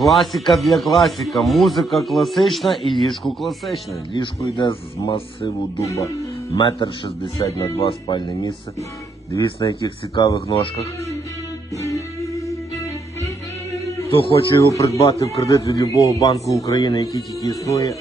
Класика для класика, музика класична і ліжко класичне. Ліжко йде з масиву дуба метр шістдесят на два спальне місце. Дивіться на яких цікавих ножках. Хто хоче його придбати в кредит від любого банку України, який тільки існує,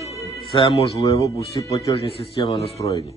це можливо, бо всі платежні системи настроєні.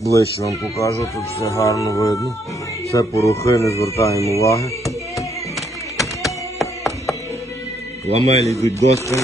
Ближче вам покажу, тут все гарно видно. Це порухи, не звертаємо уваги. Ламелі йдуть досками.